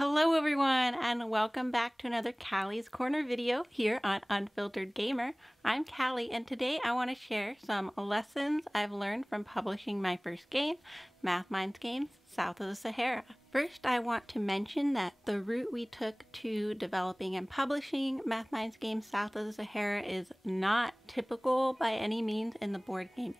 Hello everyone and welcome back to another Calli's Corner video here on Unfiltered Gamer. I'm Calli and today I want to share some lessons I've learned from publishing my first game, MathMINDs Games South of the Sahara. First I want to mention that the route we took to developing and publishing MathMINDs Games South of the Sahara is not typical by any means in the board game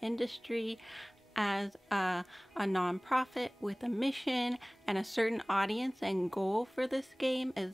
industry as a, a nonprofit with a mission and a certain audience and goal for this game is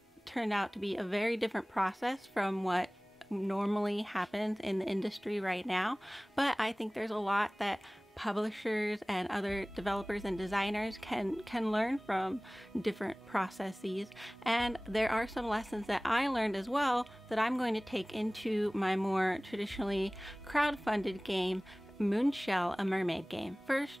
turned out to be a very different process from what normally happens in the industry right now. But I think there's a lot that publishers and other developers and designers can can learn from different processes and there are some lessons that I learned as well that I'm going to take into my more traditionally crowd-funded game Moonshell, a mermaid game. First,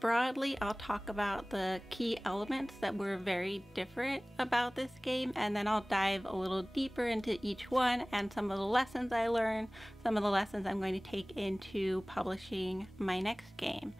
broadly, I'll talk about the key elements that were very different about this game, and then I'll dive a little deeper into each one and some of the lessons I learned, some of the lessons I'm going to take into publishing my next game.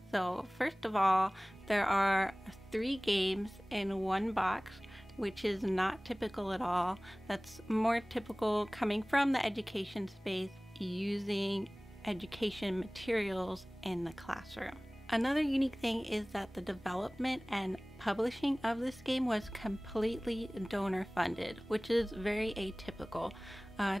So, first of all, there are three games in one box which is not typical at all. That's more typical coming from the education space using education materials in the classroom. Another unique thing is that the development and publishing of this game was completely donor funded, which is very atypical. Uh,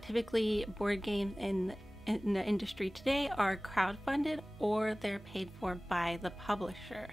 typically, board games in, in the industry today are crowdfunded or they're paid for by the publisher.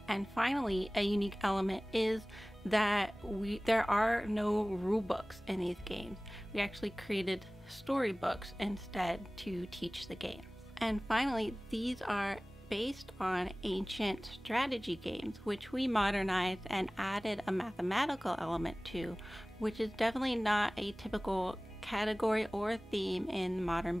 And finally, a unique element is that we there are no rule books in these games. We actually created storybooks instead to teach the game. And finally, these are based on ancient strategy games, which we modernized and added a mathematical element to, which is definitely not a typical category or theme in modern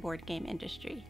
board game industry.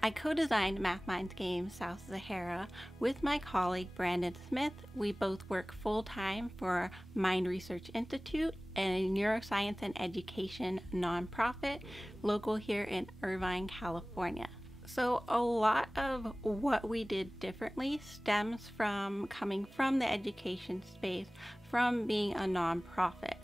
I co-designed MathMINDs Games South Sahara with my colleague Brandon Smith. We both work full-time for Mind Research Institute, a neuroscience and education nonprofit local here in Irvine, California. So a lot of what we did differently stems from coming from the education space, from being a nonprofit.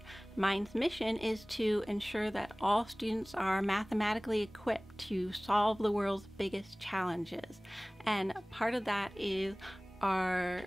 Mind's mission is to ensure that all students are mathematically equipped to solve the world's biggest challenges. And part of that is our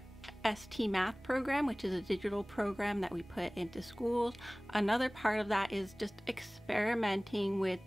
ST Math program, which is a digital program that we put into schools. Another part of that is just experimenting with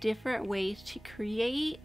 different ways to create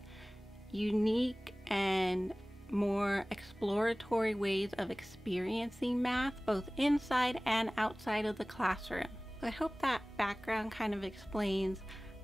unique and more exploratory ways of experiencing math both inside and outside of the classroom. I hope that background kind of explains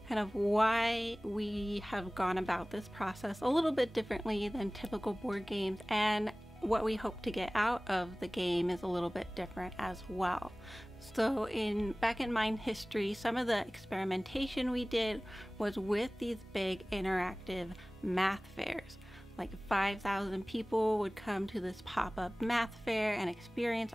kind of why we have gone about this process a little bit differently than typical board games and what we hope to get out of the game is a little bit different as well. So in back in Mind history, some of the experimentation we did was with these big interactive math fairs. Like 5,000 people would come to this pop-up math fair and experience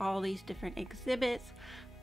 all these different exhibits.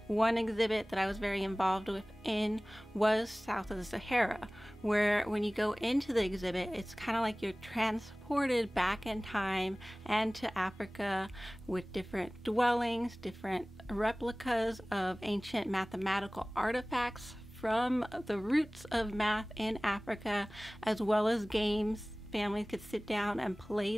One exhibit that I was very involved with in was South of the Sahara, where when you go into the exhibit, it's kind of like you're transported back in time and to Africa with different dwellings, different replicas of ancient mathematical artifacts from the roots of math in Africa, as well as games. Families could sit down and play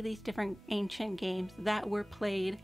these different ancient games that were played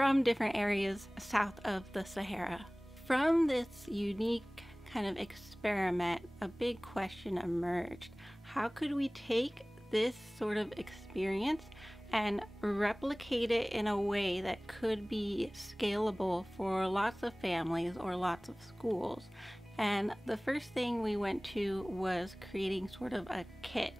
from different areas south of the Sahara. From this unique kind of experiment, a big question emerged. How could we take this sort of experience and replicate it in a way that could be scalable for lots of families or lots of schools? And the first thing we went to was creating sort of a kit,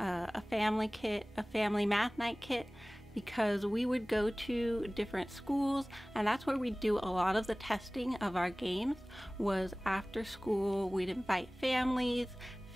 uh, a family kit, a family math night kit because we would go to different schools and that's where we do a lot of the testing of our games was after school we'd invite families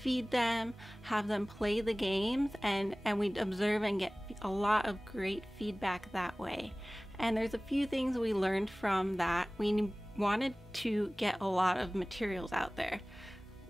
feed them have them play the games and and we'd observe and get a lot of great feedback that way. And there's a few things we learned from that. We wanted to get a lot of materials out there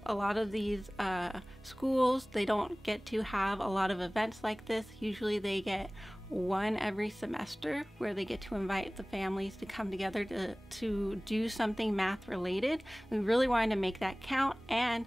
a lot of these uh, schools they don't get to have a lot of events like this usually they get one every semester where they get to invite the families to come together to, to do something math related. We really wanted to make that count, and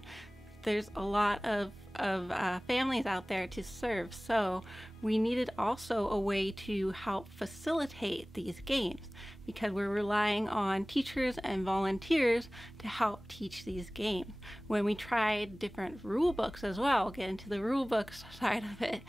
there's a lot of of uh, families out there to serve. So we needed also a way to help facilitate these games because we're relying on teachers and volunteers to help teach these games. When we tried different rule books as well, get into the rule books side of it,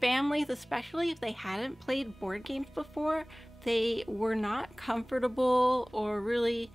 families, especially if they hadn't played board games before, they were not comfortable or really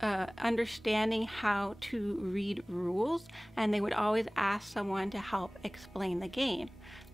uh, understanding how to read rules, and they would always ask someone to help explain the game.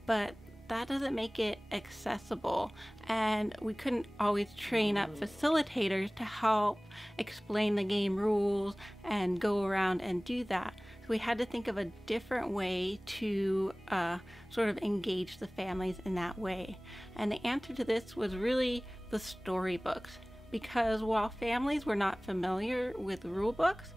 But that doesn't make it accessible, and we couldn't always train up facilitators to help explain the game rules and go around and do that. So we had to think of a different way to uh, sort of engage the families in that way. And the answer to this was really the storybooks because while families were not familiar with rule books,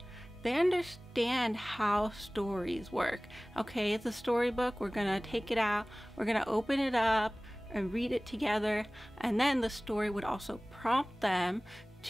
they understand how stories work. Okay, it's a storybook. We're to take it out, we're to open it up and read it together. And then the story would also prompt them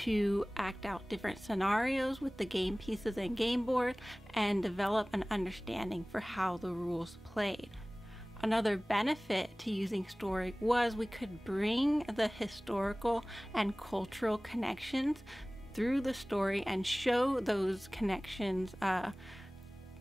to act out different scenarios with the game pieces and game board and develop an understanding for how the rules played. Another benefit to using story was we could bring the historical and cultural connections through the story and show those connections uh,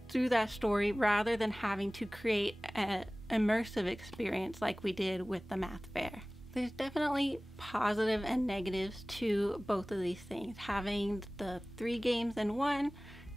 through that story rather than having to create an immersive experience like we did with the math fair. There's definitely positive and negatives to both of these things. Having the three games in one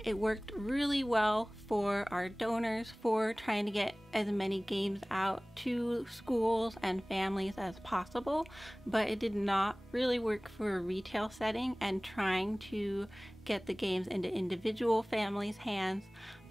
it worked really well for our donors for trying to get as many games out to schools and families as possible, but it did not really work for a retail setting and trying to get the games into individual families' hands.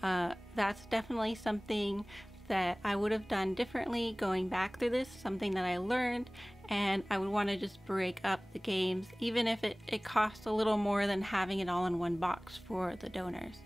Uh, that's definitely something that I would have done differently going back through this, something that I learned, and I would want to just break up the games, even if it, it costs a little more than having it all in one box for the donors.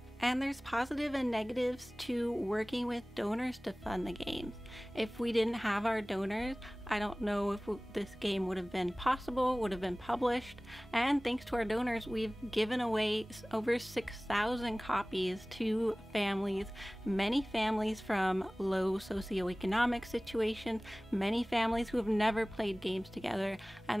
And there's positive and negatives to working with donors to fund the games. If we didn't have our donors, I don't know if this game would have been possible, would have been published. And thanks to our donors, we've given away over 6,000 copies to families, many families from low socioeconomic situations, many families who have never played games together. And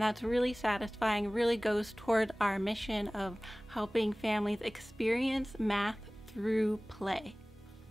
that's really satisfying, really goes toward our mission of helping families experience math through play.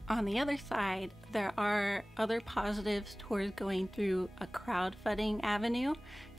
On the other side, there are other positives towards going through a crowdfunding avenue.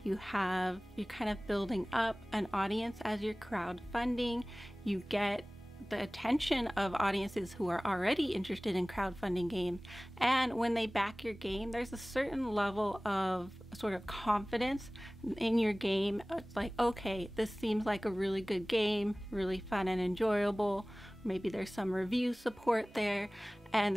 You have, you're kind of building up an audience as you're crowdfunding. You get the attention of audiences who are already interested in crowdfunding games. And when they back your game, there's a certain level of sort of confidence in your game. It's like, okay, this seems like a really good game, really fun and enjoyable. Maybe there's some review support there, and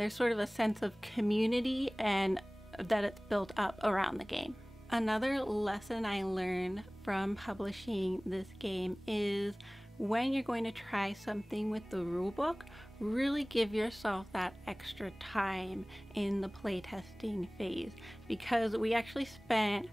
there's sort of a sense of community and that it's built up around the game. Another lesson I learned from publishing this game is when you're going to try something with the rulebook, really give yourself that extra time in the playtesting phase because we actually spent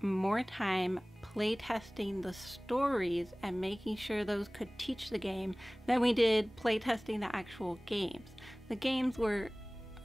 more time playtesting the stories and making sure those could teach the game than we did playtesting the actual games. The games were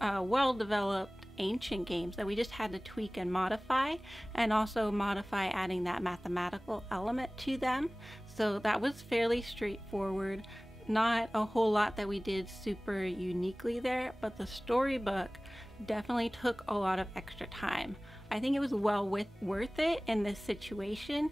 uh, well developed ancient games that we just had to tweak and modify and also modify adding that mathematical element to them. So that was fairly straightforward. Not a whole lot that we did super uniquely there, but the storybook definitely took a lot of extra time. I think it was well with, worth it in this situation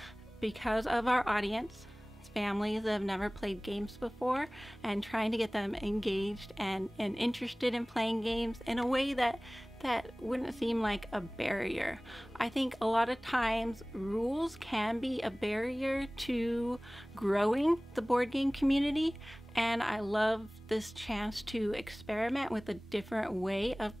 because of our audience, families that have never played games before, and trying to get them engaged and, and interested in playing games in a way that that wouldn't seem like a barrier. I think a lot of times rules can be a barrier to growing the board game community and I love this chance to experiment with a different way of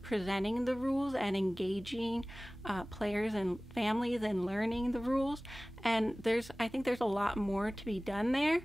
presenting the rules and engaging uh, players and families in learning the rules. And there's, I think there's a lot more to be done there.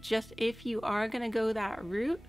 Just if you are going to go that route,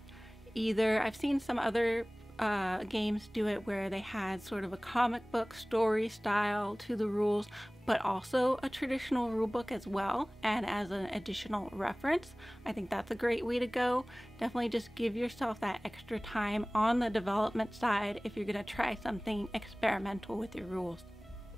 either I've seen some other uh, games do it where they had sort of a comic book story style to the rules, but also a traditional rulebook as well, and as an additional reference. I think that's a great way to go. Definitely just give yourself that extra time on the development side if you're going to try something experimental with your rules.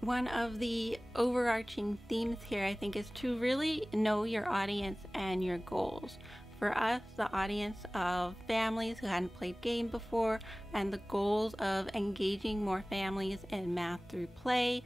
One of the overarching themes here, I think, is to really know your audience and your goals for us, the audience of families who hadn't played game before, and the goals of engaging more families in math through play.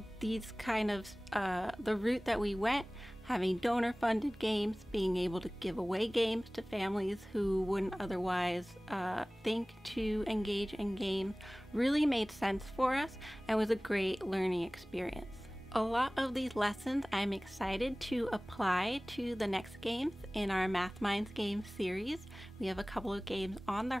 These kind of, uh, the route that we went, having donor funded games, being able to give away games to families who wouldn't otherwise uh, think to engage in games, really made sense for us and was a great learning experience a lot of these lessons I'm excited to apply to the next games in our MathMINDs game series. We have a couple of games on the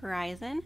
horizon.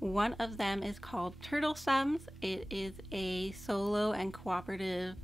One of them is called Turtle Sums. It is a solo and cooperative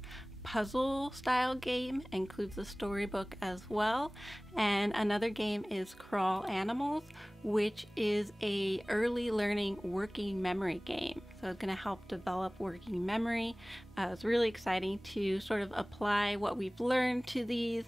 puzzle style game, includes a storybook as well. And another game is Crawl Animals, which is a early learning working memory game. So it's going to help develop working memory. Uh, it's really exciting to sort of apply what we've learned to these,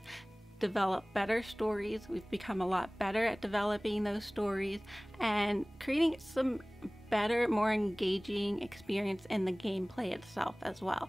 develop better stories. We've become a lot better at developing those stories and creating some better, more engaging experience in the gameplay itself as well.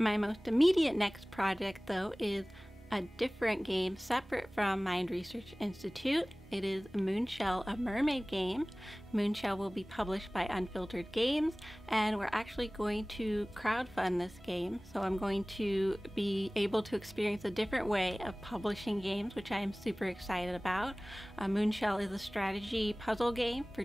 My most immediate next project though is a different game separate from Mind Research Institute. It is Moonshell, a mermaid game. Moonshell will be published by Unfiltered Games, and we're actually going to crowdfund this game. So I'm going to be able to experience a different way of publishing games, which I am super excited about. Uh, Moonshell is a strategy puzzle game for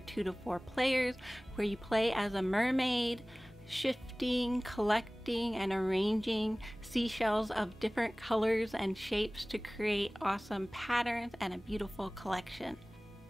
two to four players where you play as a mermaid shifting, collecting, and arranging seashells of different colors and shapes to create awesome patterns and a beautiful collection.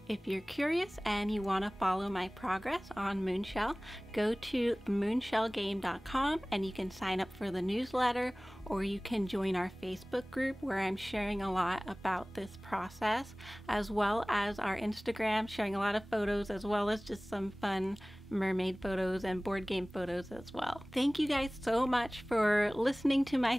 If you're curious and you want to follow my progress on Moonshell, go to moonshellgame.com and you can sign up for the newsletter or you can join our Facebook group where I'm sharing a lot about this process, as well as our Instagram, sharing a lot of photos, as well as just some fun mermaid photos and board game photos as well. Thank you guys so much for listening to my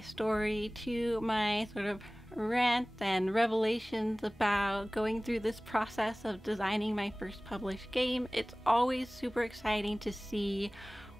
story, to my sort of rant and revelations about going through this process of designing my first published game. It's always super exciting to see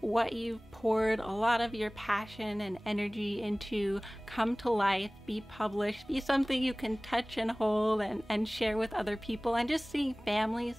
what you've poured a lot of your passion and energy into come to life, be published, be something you can touch and hold and, and share with other people, and just seeing families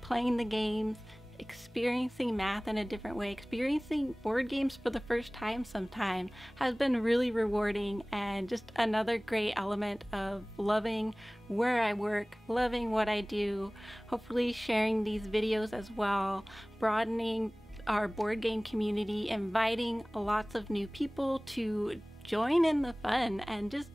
playing the games experiencing math in a different way, experiencing board games for the first time sometime has been really rewarding and just another great element of loving where I work, loving what I do, hopefully sharing these videos as well, broadening our board game community, inviting lots of new people to join in the fun and just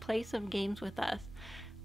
play some games with us.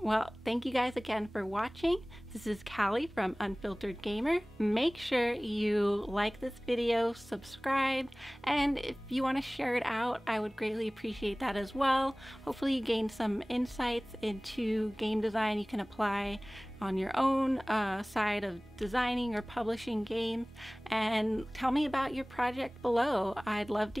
Well, thank you guys again for watching. This is Calli from Unfiltered Gamer. Make sure you like this video, subscribe, and if you want to share it out, I would greatly appreciate that as well. Hopefully you gained some insights into game design you can apply on your own uh, side of designing or publishing games and tell me about your project below. I'd love to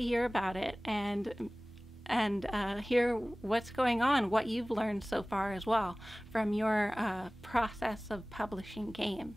hear about it and and uh, hear what's going on, what you've learned so far as well from your uh, process of publishing games.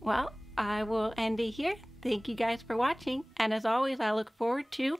Well, I will end it here. Thank you guys for watching, and as always, I look forward to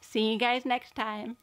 seeing you guys next time.